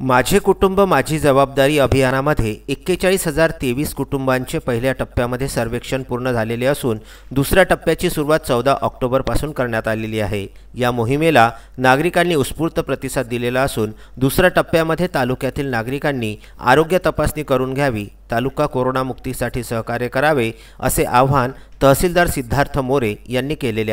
माझे कुटुंब माझी जबाबदारी अभियानामध्ये एक्केचाळीस हजार तेवीस कुटुंबांचे पहिल्या टप्प्यामध्ये सर्वेक्षण पूर्ण झालेले असून दुसऱ्या टप्प्याची सुरुवात चौदा ऑक्टोबरपासून करण्यात आलेली आहे. या मोहिमेला नागरिकांनी उत्स्फूर्त प्रतिसाद दिलेला असून दुसऱ्या टप्प्यामध्ये तालुक्यातील नागरिकांनी आरोग्य तपासणी करून घ्यावी तालुका कोरोनामुक्तीसाठी सहकार्य करावे असे आव्हान तहसीलदार सिद्धार्थ मोरे यांनी केलेले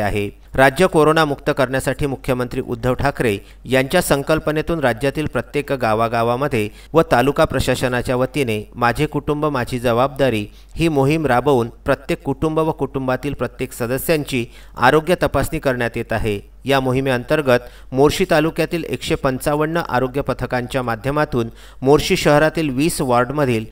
आहे. राज्य कोरोनामुक्त करण्यासाठी मुख्यमंत्री उद्धव ठाकरे यांच्या संकल्पनेतून राज्यातील प्रत्येक गावागावामध्ये व तालुका प्रशासनाच्या वतीने माझे कुटुंब माझी जबाबदारी ही मोहीम राबवून प्रत्येक कुटुंब व कुटुंबातील प्रत्येक सदस्यांची आरोग्य तपासणी करण्यात येत आहे. या मोहिमेअंतर्गत मोर्शी तालुक्यातील एकशे पंचावन्न आरोग्य पथकांच्या माध्यमातून मोर्शी शहरातील वीस वॉर्डमधील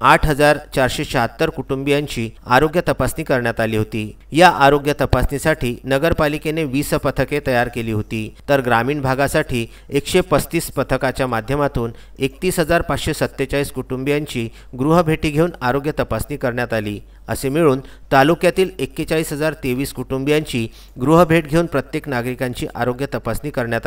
आठ हजार चारशे शहात्तर कुटुंबियांची आरोग्य तपासणी करण्यात आली होती. या आरोग्य तपासणीसाठी नगरपालिकेने वीस पथके तयार केली होती. तर ग्रामीण भागासाठी एकशे पस्तीस पथकाच्या माध्यमातून एकतीस हजार पाचशे सत्तेचाळीस कुटुंबियांची गृहभेटी घेऊन आरोग्य तपासणी करण्यात आली. असे मिळून तालुक्यातील एक्केचाळीस हजार तेवीस कुटुंबियांची गृहभेट घेऊन प्रत्येक नागरिकांची आरोग्य तपासणी करण्यात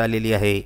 आलेली आहे.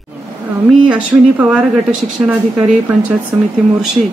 मी अश्विनी पवार गट शिक्षणाधिकारी पंचायत समिती मोर्शी.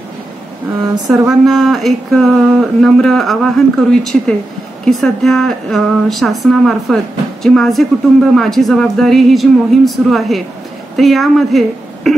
सर्वांना एक नम्र आवाहन करू इच्छिते की सध्या शासनामार्फत जी माझे कुटुंब माझी जबाबदारी ही जी मोहीम सुरू आहे तर यामध्ये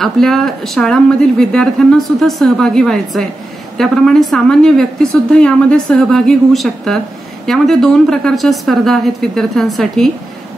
आपल्या शाळांमधील विद्यार्थ्यांना सुद्धा सहभागी व्हायचं आहे त्याप्रमाणे सामान्य व्यक्ती सुद्धा यामध्ये सहभागी होऊ शकतात. यामध्ये दोन प्रकारच्या स्पर्धा आहेत विद्यार्थ्यांसाठी.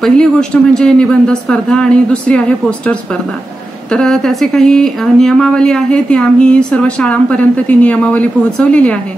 पहिली गोष्ट म्हणजे निबंध स्पर्धा आणि दुसरी आहे पोस्टर स्पर्धा. तर त्याचे काही नियमावली आहे ती आम्ही सर्व शाळांपर्यंत ती नियमावली पोहोचवलेली आहे.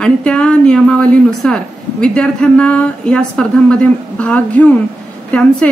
आणि त्या नियमावलीनुसार विद्यार्थ्यांना या स्पर्धांमध्ये भाग घेऊन त्यांचे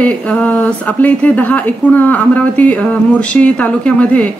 आपल्या इथे दहा एकूण अमरावती मोर्शी तालुक्यामध्ये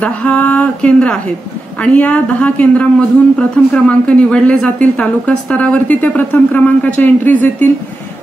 दहा केंद्र आहेत. आणि या दहा केंद्रांमधून प्रथम क्रमांक निवडले जातील तालुका स्तरावरती ते प्रथम क्रमांकाच्या एंट्रीज येतील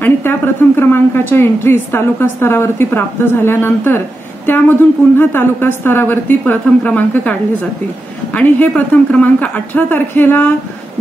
आणि त्या प्रथम क्रमांकाच्या एंट्रीज तालुका स्तरावरती प्राप्त झाल्यानंतर त्यामधून पुन्हा तालुका स्तरावरती प्रथम क्रमांक काढले जातील. आणि हे प्रथम क्रमांक अठरा तारखेला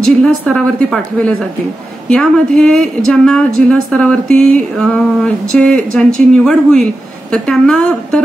जिल्हा स्तरावरती पाठवले जातील. यामध्ये ज्यांना जिल्हा स्तरावरती जे ज्यांची निवड होईल तर त्यांना तर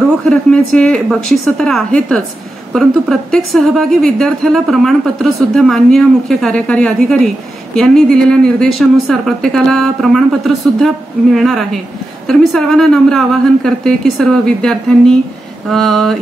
रोख रकमेचे बक्षीस तर आहेतच परंतु प्रत्येक सहभागी विद्यार्थ्याला प्रमाणपत्र सुद्धा मान्य मुख्य कार्यकारी अधिकारी यांनी दिलेल्या निर्देशानुसार प्रत्येकाला प्रमाणपत्र सुद्धा मिळणार आहे. तर मी सर्वांना नम्र आवाहन करते की सर्व विद्यार्थ्यांनी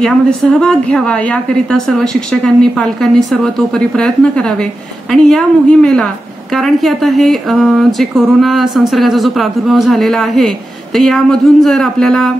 यामध्ये सहभाग घ्यावा. याकरिता सर्व शिक्षकांनी पालकांनी सर्वतोपरी प्रयत्न करावे. आणि या मोहिमेला कारण की आता हे जे कोरोना संसर्गाचा जो प्रादुर्भाव झालेला आहे तर यामधून जर आपल्याला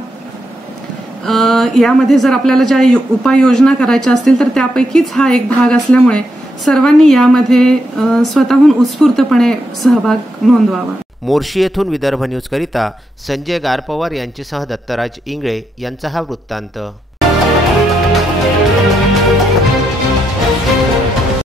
यामध्ये जर आपल्याला ज्या उपाययोजना करायच्या असतील तर त्यापैकीच हा एक भाग असल्यामुळे सर्वांनी यामध्ये स्वतःहून उत्स्फूर्तपणे सहभाग नोंदवावा. मोर्शी येथून विदर्भ न्यूज करिता संजय गारपवार यांच्यासह दत्तराज इंगळे यांचा हा वृत्तांत.